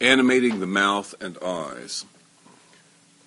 animating the mouth and eyes.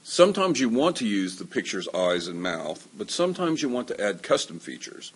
Sometimes you want to use the picture's eyes and mouth, but sometimes you want to add custom features.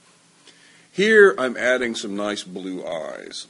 Here I'm adding some nice blue eyes.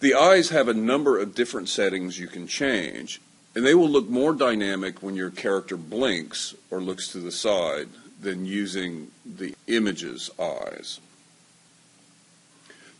The eyes have a number of different settings you can change, and they will look more dynamic when your character blinks or looks to the side than using the image's eyes.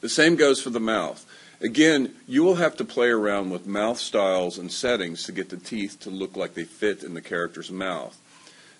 The same goes for the mouth. Again, you will have to play around with mouth styles and settings to get the teeth to look like they fit in the character's mouth.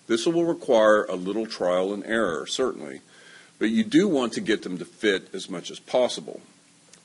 This will require a little trial and error, certainly, but you do want to get them to fit as much as possible.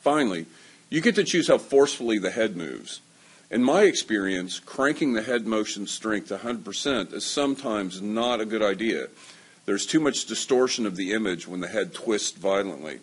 Finally, you get to choose how forcefully the head moves. In my experience, cranking the head motion strength 100% is sometimes not a good idea. There's too much distortion of the image when the head twists violently.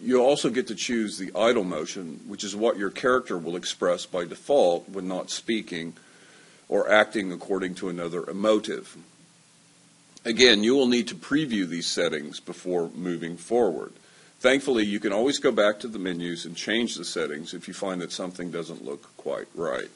You also get to choose the idle motion, which is what your character will express by default when not speaking or acting according to another emotive. Again, you will need to preview these settings before moving forward. Thankfully, you can always go back to the menus and change the settings if you find that something doesn't look quite right.